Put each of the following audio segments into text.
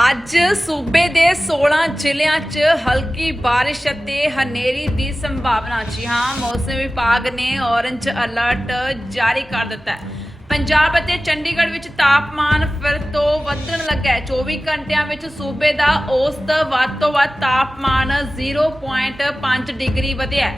ਅੱਜ ਸੂਬੇ ਦੇ 16 ਜ਼ਿਲ੍ਹਿਆਂ 'ਚ ਹਲਕੀ ਬਾਰਿਸ਼ ਅਤੇ ਹਨੇਰੀ ਦੀ ਸੰਭਾਵਨਾ ਜੀ ਹਾਂ, ਮੌਸਮ ਵਿਭਾਗ ਨੇ ਔਰੰਜ ਅਲਰਟ ਜਾਰੀ ਕਰ ਦਿੱਤਾ ਹੈ। ਪੰਜਾਬ ਅਤੇ ਚੰਡੀਗੜ੍ਹ ਵਿੱਚ ਤਾਪਮਾਨ ਫਿਰ ਤੋਂ ਵਧਣ ਲੱਗਾ ਹੈ। 24 ਘੰਟਿਆਂ ਵਿੱਚ ਸੂਬੇ ਦਾ ਔਸਤ ਵੱਧ ਤੋਂ ਵੱਧ ਤਾਪਮਾਨ 0.5 ਡਿਗਰੀ ਵਧਿਆ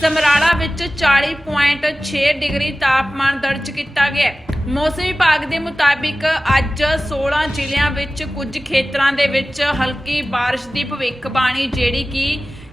ਸਮਰਾਲਾ ਵਿੱਚ 40.6 ਡਿਗਰੀ ਤਾਪਮਾਨ ਦਰਜ ਕੀਤਾ ਗਿਆ ਮੌਸਮ ਵਿਭਾਗ ਦੇ ਮੁਤਾਬਿਕ ਅੱਜ 16 ਜ਼ਿਲ੍ਹਿਆਂ ਵਿੱਚ ਕੁਝ ਖੇਤਰਾਂ ਦੇ ਵਿੱਚ ਹਲਕੀ ਬਾਰਿਸ਼ ਦੀ ਭਵਿੱਖਬਾਣੀ ਜਿਹੜੀ ਕਿ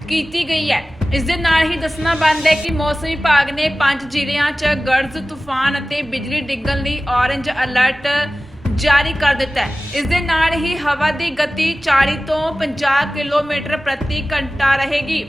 ਕੀਤੀ ਗਈ ਹੈ। ਇਸ ਦੇ ਨਾਲ ਹੀ ਦੱਸਣਾ ਬਣਦਾ ਹੈ ਕਿ ਮੌਸਮ ਵਿਭਾਗ ਨੇ ਪੰਜ ਜ਼ਿਲ੍ਹਿਆਂ 'ਚ ਗਰਜ, ਤੂਫਾਨ ਅਤੇ ਬਿਜਲੀ ਡਿੱਗਣ ਲਈ ਔਰੰਜ ਅਲਰਟ ਜਾਰੀ ਕਰ ਦਿੱਤਾ ਹੈ। ਇਸ ਦੇ ਨਾਲ ਹੀ ਹਵਾ ਦੀ ਗਤੀ 40 ਤੋਂ 50 ਕਿਲੋਮੀਟਰ ਪ੍ਰਤੀ ਘੰਟਾ ਰਹੇਗੀ।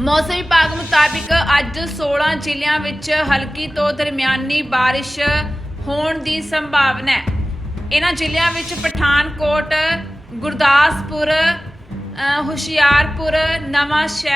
ਮੌਸਮ ਵਿਭਾਗ ਮੁਤਾਬਿਕ ਅੱਜ 16 ਜ਼ਿਲ੍ਹਿਆਂ ਵਿੱਚ ਹਲਕੀ ਤੋਂ ਦਰਮਿਆਨੀ ਬਾਰਿਸ਼ ਹੋਣ ਦੀ ਸੰਭਾਵਨਾ ਹੈ। ਇਹਨਾਂ ਜ਼ਿਲ੍ਹਿਆਂ ਵਿੱਚ ਪਠਾਨਕੋਟ ਗੁਰਦਾਸਪੁਰ ਅ, ਹੁਸ਼ਿਆਰਪੁਰ ਨਵਾਂ ਸ਼ਹਿਰ